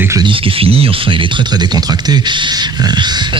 Dès que le disque est fini, enfin, il est très très décontracté. Euh...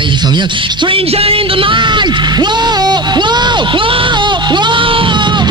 il est formidable. Stranger in the night! Wow! Wow! Wow! Wow!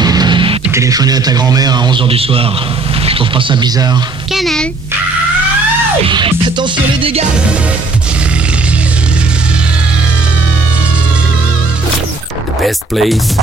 Téléphoner à ta grand-mère à 11h du soir. Tu trouves pas ça bizarre? Canal. Attention les dégâts! The best place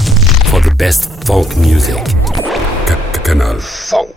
for the best folk music. Canal Funk.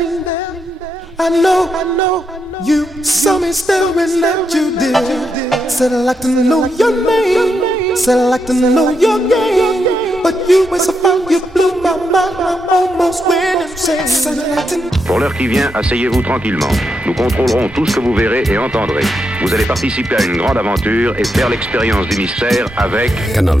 I know, I know, you saw me staring at you, dear. Said I'd like to know your name, said I'd like to know your game. But you were so fine, you blew my mind, I almost went insane. Said I'd like to Pour l'heure qui vient, asseyez-vous tranquillement. Nous contrôlerons tout ce que vous verrez et entendrez. Vous allez participer à une grande aventure et faire l'expérience du mystère avec Canal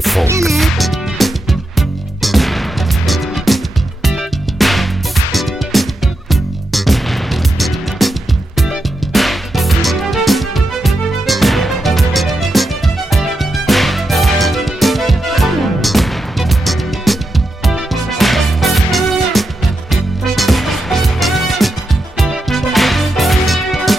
Funk.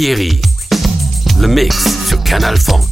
Thierry. Le mix sur Canal Funk.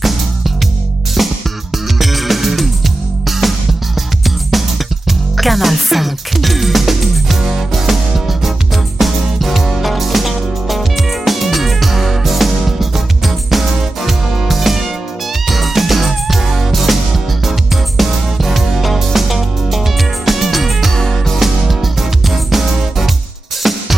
Canal 5.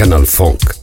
Kanal Funk.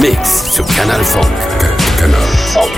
Mix zu Kanal Funk. Kanal Funk.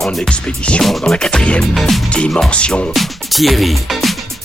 en expédition dans la quatrième dimension. Thierry,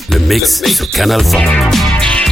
le mix, le mix. Canal 20.